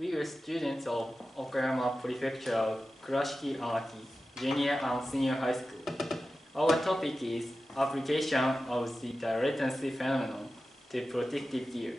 We are students of Okayama Prefectural Kurashiki Amaki Junior and Senior High School. Our topic is application of the dilatancy phenomenon to protective gear.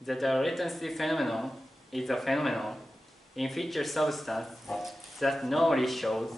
The dilatancy phenomenon is a phenomenon in a substance that normally shows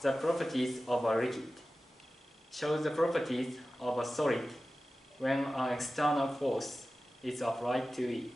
the properties of a liquid shows the properties of a solid when an external force is applied to it.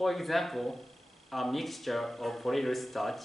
For example, a mixture of polystyrene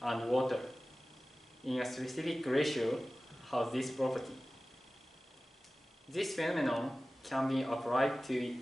and water in a specific ratio has this property. This phenomenon can be applied to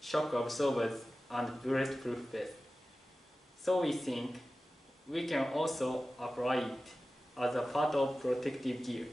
shock absorbers and bulletproof vests. So we think we can also apply it as a part of protective gear.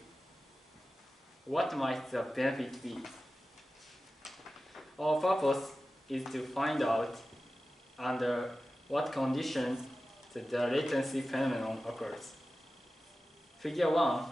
What might the benefit be? Our purpose is to find out under what conditions the dilatancy phenomenon occurs. Figure 1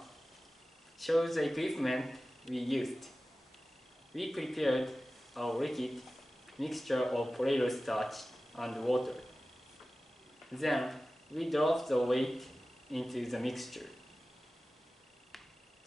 shows the equipment we used. We prepared a liquid mixture of polystyrene and water. Then we dropped the weight into the mixture.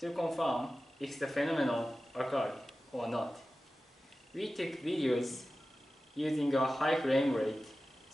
To confirm if the phenomenon occurred or not, we took videos using a high frame rate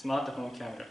smartphone camera.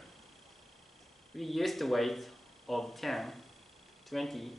We used the weight of 10, 20,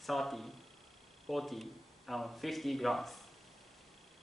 30, 40, and 50 grams.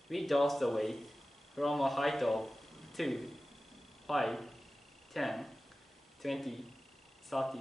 We dosed the weight from a height of 2, 5, 10, 20, 30,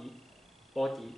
40,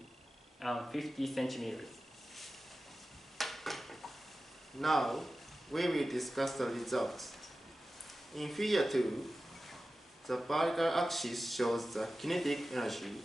and 50 centimeters. Now, we will discuss the results. In figure 2, the vertical axis shows the kinetic energy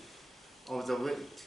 of the weight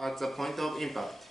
at the point of impact.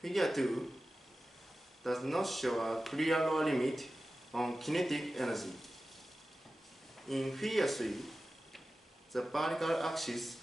Figure 2 does not show a clear lower limit on kinetic energy. In figure 3, the vertical axis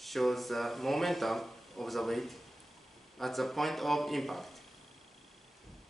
shows the momentum of the weight at the point of impact.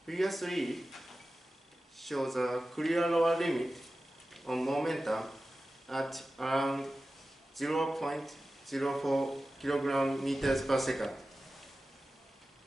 Figure 3 shows a clear lower limit on momentum at around 0.04 kilogram meters per second.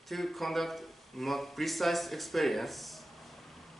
To conduct more precise experience,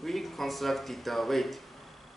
we constructed a weight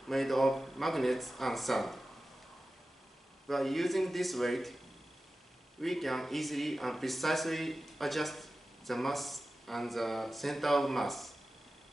made of magnets and sand. By using this weight, we can easily and precisely adjust the mass and the center of mass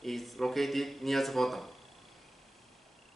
is located near the bottom.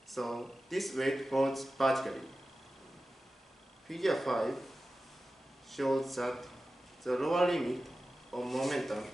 So this weight falls vertically. Figure 5 shows that the lower limit of momentum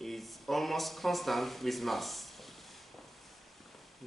is almost constant with mass.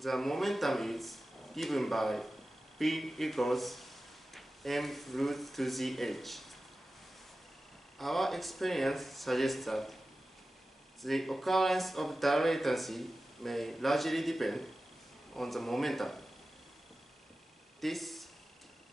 The momentum is given by P equals m root to the h. Our experience suggests that the occurrence of dilatancy may largely depend on the momentum. This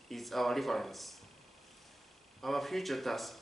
is our reference. Our future task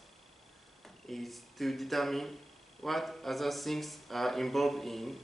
is to determine what other things are involved in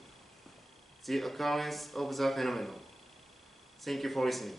the occurrence of the phenomenon. Thank you for listening.